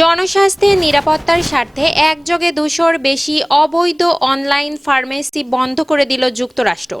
জনস্বাস্থ্যের নিরাপত্তার স্বার্থে একযোগে দুশোর বেশি অবৈধ অনলাইন ফার্মেসি বন্ধ করে দিল যুক্তরাষ্ট্র।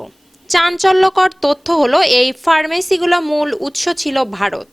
চাঞ্চল্যকর তথ্য হলো, এই ফার্মেসিগুলো মূল উৎস ছিল ভারত।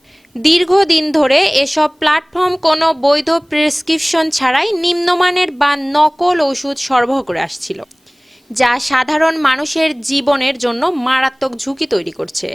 দীর্ঘদিন ধরে এসব প্ল্যাটফর্ম কোনো বৈধ প্রেসক্রিপশন ছাড়াই নিম্নমানের বা নকল ওষুধ সরবরাহ করে আসছিল, যা সাধারণ মানুষের জীবনের জন্য মারাত্মক ঝুঁকি তৈরি করছে।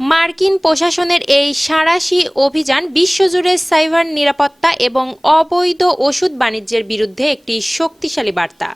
মার্কিন প্রশাসনের এই সাঁড়াশি অভিযান বিশ্বজুড়ে সাইবার নিরাপত্তা এবং অবৈধ ওষুধ বাণিজ্যের বিরুদ্ধে একটি শক্তিশালী বার্তা।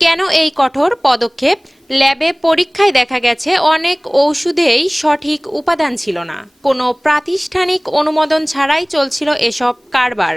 কেন এই কঠোর পদক্ষেপ? ল্যাবে পরীক্ষায় দেখা গেছে অনেক ঔষধেই সঠিক উপাদান ছিল না। কোনো প্রাতিষ্ঠানিক অনুমোদন ছাড়াই চলছিল এসব কারবার।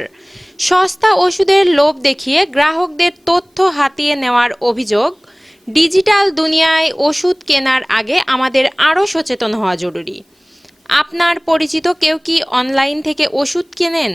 সস্তা ওষুধের লোভ দেখিয়ে গ্রাহকদের তথ্য হাতিয়ে নেওয়ার অভিযোগ ডিজিটাল দুনিয়ায় ওষুধ কেনার আগে আমাদের আরও সচেতন হওয়া জরুরি। আপনার পরিচিত কেউ কি অনলাইন থেকে ওষুধ কেনেন?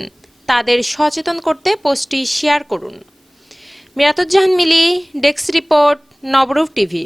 তাদের সচেতন করতে পোস্টটি শেয়ার করুন। Miratuzzahan Mili, desk report, Nabarup TV.